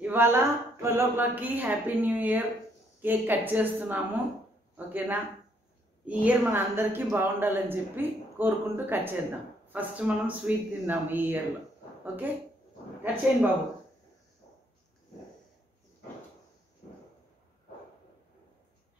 ఇవాళ ట్వెల్వ్ ఓ క్లాక్కి happy new year cake cut చేస్తున్నాము. ఓకేనా? ఈ ఇయర్ మన అందరికీ బాగుండాలని చెప్పి కోరుకుంటూ కట్ చేద్దాం. ఫస్ట్ మనం స్వీట్ తిందాం ఈ ఇయర్లో ఓకే? కట్ చేయండి బాబు.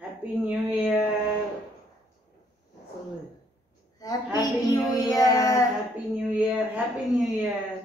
Happy new year happy new year happy new year happy new year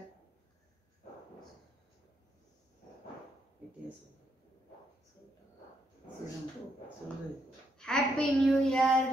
happy new year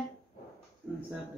sir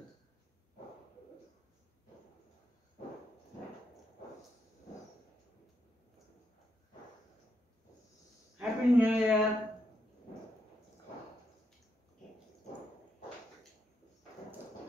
happy new year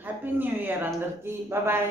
happy new year అందరికీ బాయ్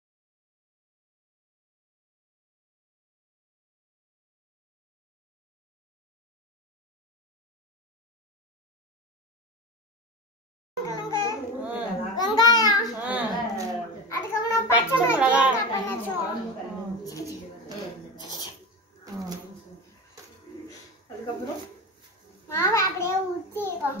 மாவை அப்படியே ஊற்றிடும்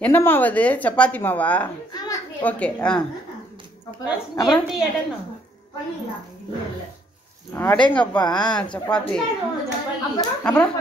என்ன மாவு அது? சப்பாத்தி மாவா? ஆமா. ஓகே ஆ. அப்புறம் அடேங்கப்பா ஆ, சப்பாத்தி. அப்புறம்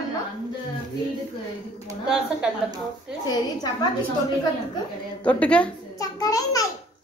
சரி சப்பாத்தி தொட்டுக்கிறதுக்கு? தொட்டுக்க?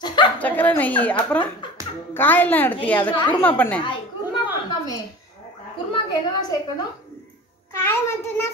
சக்கரை நெய் அப்புறம் காயெல்லாம் எடுத்தியா? அதை குருமா பண்ணேன் குருமா பண்ணாமே குருமாக்கு என்னெல்லாம் சேர்க்கணும்? காய்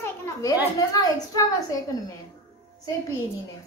சேர்க்கணும். வேற என்னெல்லாம் எக்ஸ்ட்ராவா சேர்க்கணுமே. சேர்ப்பியே நீனு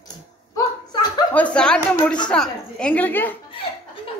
ஓ சாப்பிட்டு முடிச்சிட்டான். எங்களுக்கு?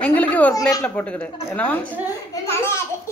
எங்களுக்கு ஒரு பிளேட்ல போட்டுக்கிடு. என்னவா?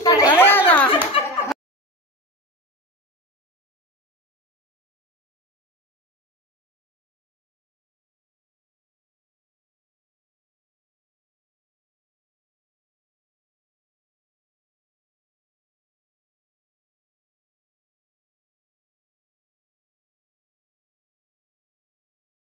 கிடையாதா